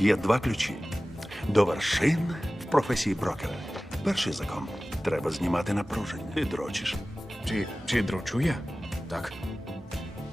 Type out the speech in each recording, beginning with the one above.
Є два ключі до вершин в професії брокера. Перший закон треба знімати напруження. Ти дрочиш. Чи, чи дрочу я? Так.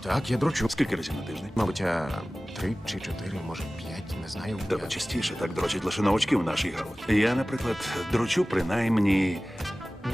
Так, я дрочу. Скільки разів на тиждень? Мабуть, а, три чи чотири, може п'ять, не знаю. Я- частіше так дрочать лише новачки в нашій галузі. Я, наприклад, дрочу принаймні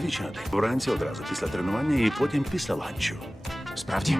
двічі на день. Вранці одразу після тренування і потім після ланчу. Справді? І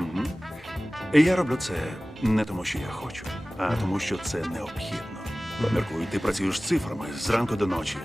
я роблю це не тому, що я хочу, а тому, що це необхідно. Поміркуй, ти працюєш з цифрами зранку до ночі.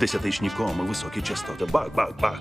Десятичні коми, високі частоти. Бах, бах, бах.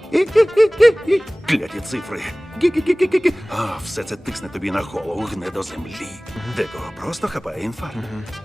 Кляті цифри. Гі-гі-гі-гі-гі. А, все це тисне тобі на голову, гне до землі. Декого просто хапає інфаркт.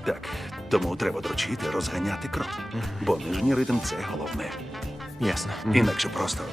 Так, тому треба дрочити, розганяти кров. Бо нижній ритм це головне. Ясно. Інакше просто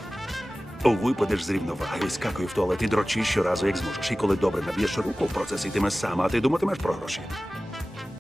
випадеш з рівноваги, скакуй в туалет і дрочи щоразу, як зможеш. І коли добре наб'єш руку, процес йтиме сам, а ти думатимеш про гроші.